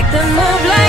make them move like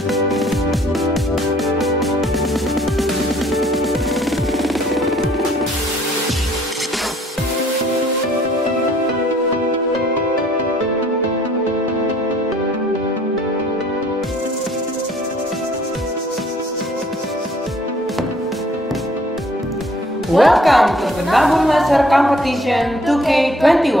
Laser Competition 2K21.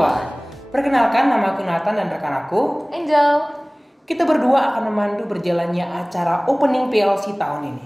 Perkenalkan nama aku Nathan dan rekan aku. Angel. Kita berdua akan memandu berjalannya acara opening PLC tahun ini.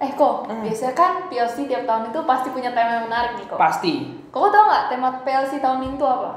Eh kok, Hmm. biasanya kan PLC tiap tahun itu pasti punya tema yang menarik nih kok. Pasti. Kok tau nggak tema PLC tahun ini tuh apa?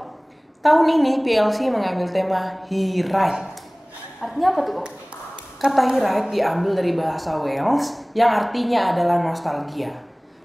Tahun ini PLC mengambil tema Right. Artinya apa tuh kok? Kata Right diambil dari bahasa Wales yang artinya adalah nostalgia.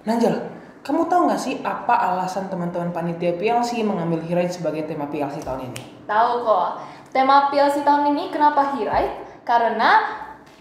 Nanjel, kamu tahu nggak sih apa alasan teman-teman panitia PLC mengambil Right sebagai tema PLC tahun ini? Tahu kok. Tema PLC tahun ini kenapa Hirai? Karena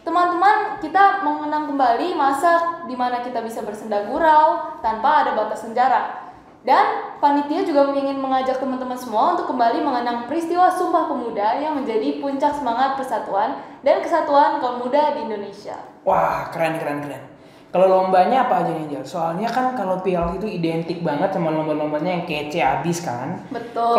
teman-teman kita mengenang kembali masa di mana kita bisa bersenda gurau tanpa ada batas sejarah. Dan panitia juga ingin mengajak teman-teman semua untuk kembali mengenang peristiwa Sumpah Pemuda yang menjadi puncak semangat persatuan dan kesatuan kaum muda di Indonesia. Wah, keren keren keren. Kalau lombanya apa aja nih, Jal? Soalnya kan kalau PLC itu identik banget sama lomba-lombanya yang kece abis kan. Betul.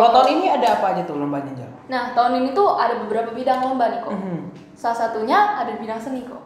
Kalau tahun ini ada apa aja tuh lombanya, Jal? Nah, tahun ini tuh ada beberapa bidang lomba nih kok. Mhm. Salah satunya ada di bidang seni kok.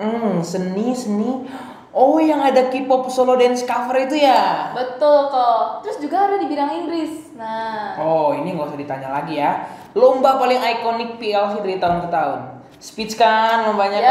Hmm, seni seni. Oh, yang ada K-pop solo dance cover itu ya? Betul kok. Terus juga ada di bidang Inggris. Nah, Oh, ini nggak usah ditanya lagi ya. Lomba paling ikonik PLC dari tahun ke tahun. Speech kan lombanya yes,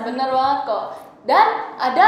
kan? bener banget kok. Dan ada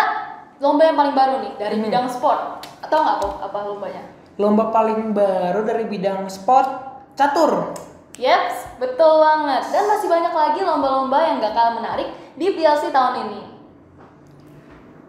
lomba yang paling baru nih dari Mhm. bidang sport. Atau nggak kok apa lombanya? Lomba paling baru dari bidang sport catur. Yeps, betul banget. Dan masih banyak lagi lomba-lomba yang gak kalah menarik di PLC tahun ini.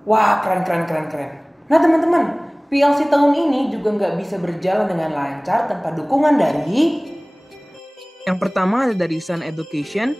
Wah, keren keren keren keren. Nah, teman-teman, PLC tahun ini juga nggak bisa berjalan dengan lancar tanpa dukungan dari yang pertama ada dari Sun Education,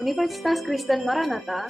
Universitas Kristen Maranatha,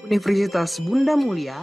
Universitas Bunda Mulia,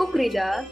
Ukrida,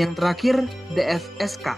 dan yang terakhir DFSK.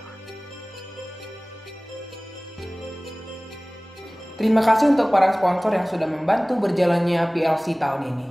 Terima kasih untuk para sponsor yang sudah membantu berjalannya PLC tahun ini.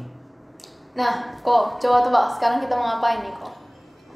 Nah, kok coba tebak sekarang kita mau ngapain nih kok?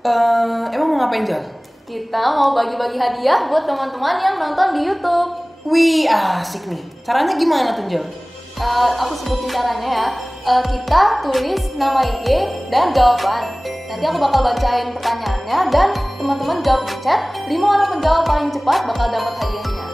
Eh, emang mau ngapain Jal? Kita mau bagi-bagi hadiah buat teman-teman yang nonton di YouTube. Wih, asik nih. Caranya gimana tuh Jal? Eh, aku sebutin caranya ya. Eh, kita tulis nama IG dan jawaban. Nanti aku bakal bacain pertanyaannya dan teman-teman jawab di chat. Lima orang penjawab paling cepat bakal dapat hadiahnya.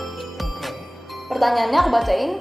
Oke. Pertanyaannya aku bacain.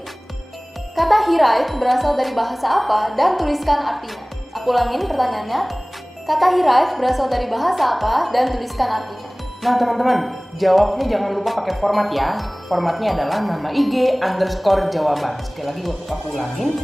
Kata hirait berasal dari bahasa apa dan tuliskan artinya. Aku ulangin pertanyaannya. Kata hirait berasal dari bahasa apa dan tuliskan artinya. Nah teman-teman, jawabnya jangan lupa pakai format ya. Formatnya adalah nama IG underscore jawaban. Sekali lagi aku ulangin.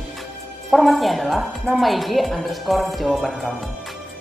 Formatnya adalah nama IG underscore jawaban kamu.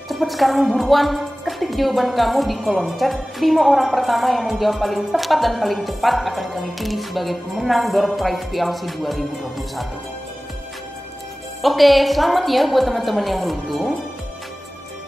Cepet sekarang buruan ketik jawaban kamu di kolom chat. 5 orang pertama yang menjawab paling tepat dan paling cepat akan kami pilih sebagai pemenang Door Prize PLC 2021. Oke, selamat ya buat teman-teman yang beruntung.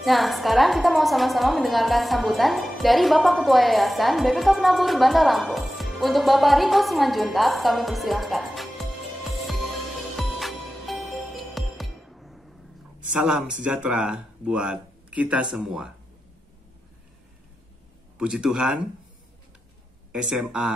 Nah, sekarang kita mau sama-sama mendengarkan sambutan dari Bapak Ketua Yayasan BPK Penabur Bandar Lampung. Untuk Bapak Riko Simanjuntak, kami persilahkan. Salam sejahtera buat kita semua. Puji Tuhan, SMA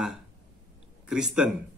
Kristen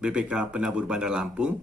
BPK Penabur Bandar Lampung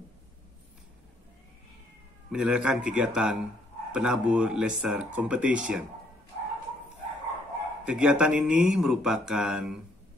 menyelenggarakan kegiatan Penabur Laser Competition. Kegiatan ini merupakan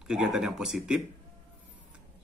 kegiatan yang positif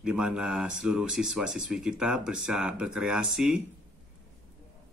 di mana seluruh siswa-siswi kita bisa berkreasi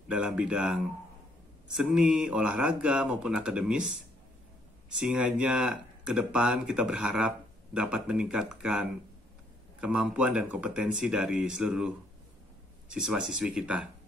dalam bidang seni, olahraga maupun akademis sehingga ke depan kita berharap dapat meningkatkan kemampuan dan kompetensi dari seluruh siswa-siswi kita.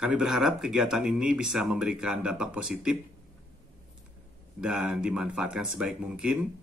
Kami berharap kegiatan ini bisa memberikan dampak positif dan dimanfaatkan sebaik mungkin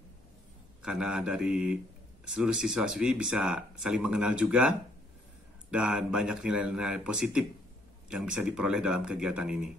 karena dari seluruh siswa-siswi bisa saling mengenal juga dan banyak nilai-nilai positif yang bisa diperoleh dalam kegiatan ini.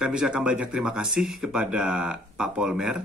Kami ucapkan banyak terima kasih kepada Pak Polmer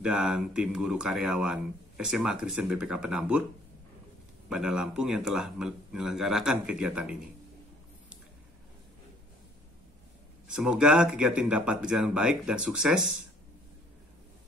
dan tim guru karyawan SMA Kristen BPK Penambur, Bandar Lampung yang telah menyelenggarakan kegiatan ini. Semoga kegiatan dapat berjalan baik dan sukses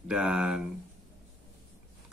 dan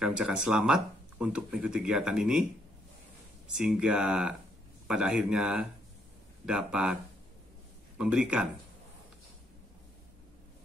kami ucapkan selamat untuk mengikuti kegiatan ini sehingga pada akhirnya dapat memberikan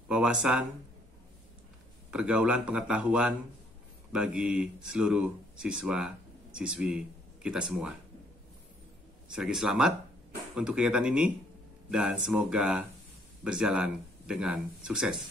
wawasan, pergaulan, pengetahuan bagi seluruh siswa-siswi kita semua. Sekali lagi selamat untuk kegiatan ini dan semoga berjalan dengan sukses.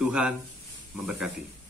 Tuhan memberkati.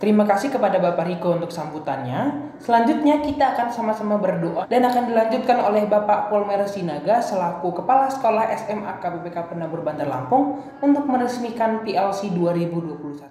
Terima kasih kepada Bapak Riko untuk sambutannya. Selanjutnya kita akan sama-sama berdoa dan akan dilanjutkan oleh Bapak Polmer Sinaga selaku Kepala Sekolah SMA KBPK Penabur Bandar Lampung untuk meresmikan PLC 2021.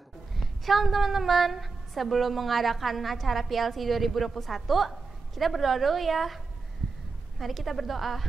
Shalom teman-teman, sebelum mengadakan acara PLC 2021, kita berdoa dulu ya. Mari kita berdoa.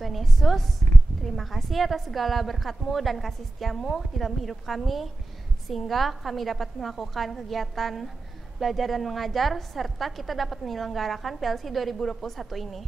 Tuhan Yesus, terima kasih atas segala berkat-Mu dan kasih setiamu di dalam hidup kami, sehingga kami dapat melakukan kegiatan belajar dan mengajar, serta kita dapat menyelenggarakan PLC 2021 ini.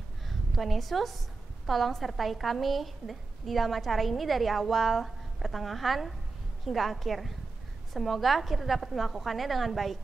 Tuhan Yesus, tolong sertai kami di dalam acara ini dari awal, pertengahan, hingga akhir. Semoga kita dapat melakukannya dengan baik.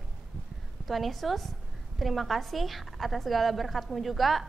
Tuhan Yesus, terima kasih atas segala berkat-Mu juga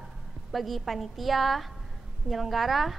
bagi panitia, penyelenggara,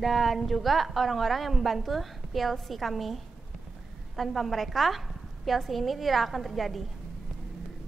dan juga orang-orang yang membantu PLC kami. Tanpa mereka, PLC ini tidak akan terjadi.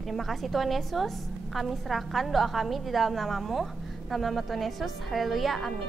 Terima kasih Tuhan Yesus, kami serahkan doa kami di dalam namamu, dalam nama Tuhan Yesus, haleluya, amin.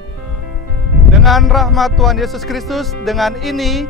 Dengan rahmat Tuhan Yesus Kristus, dengan ini,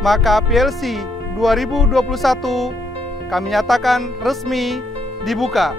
maka PLC 2021 kami nyatakan resmi dibuka.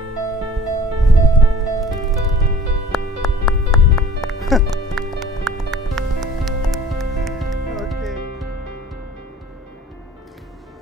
Oke.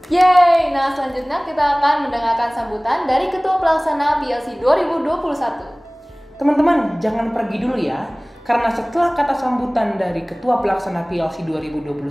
Yeay! Nah, selanjutnya kita akan mendengarkan sambutan dari Ketua Pelaksana PLC 2021. Teman-teman, jangan pergi dulu ya. Karena setelah kata sambutan dari Ketua Pelaksana PLC 2021,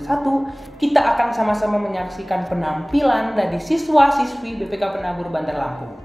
kita akan sama-sama menyaksikan penampilan dari siswa-siswi BPK Penabur Bandar Lampung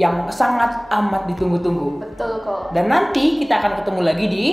yang sangat amat ditunggu-tunggu. Betul kok. Dan nanti kita akan ketemu lagi di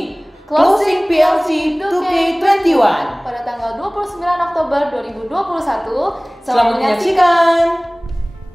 Closing, PLC 2K21 pada tanggal 29 Oktober 2021. Selamat, selamat menyaksikan.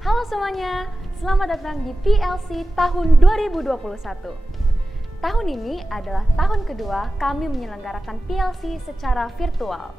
Halo semuanya, selamat datang di PLC tahun 2021. Tahun ini adalah tahun kedua kami menyelenggarakan PLC secara virtual.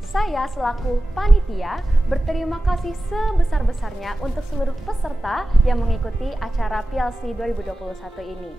Saya selaku panitia berterima kasih sebesar-besarnya untuk seluruh peserta yang mengikuti acara PLC 2021 ini.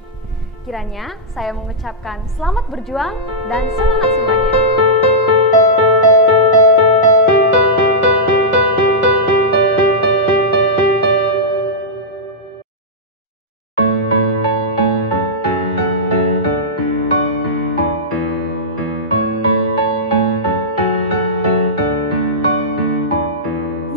Kiranya saya mengucapkan selamat berjuang dan semangat semuanya.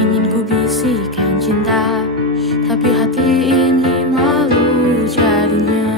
Ingin ku bisikan cinta Tapi hati ini malu jadinya.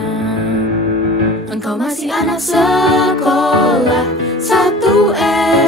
Engkau masih anak sekolah Satu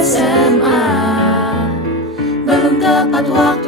SMA Belum tepat waktu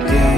again.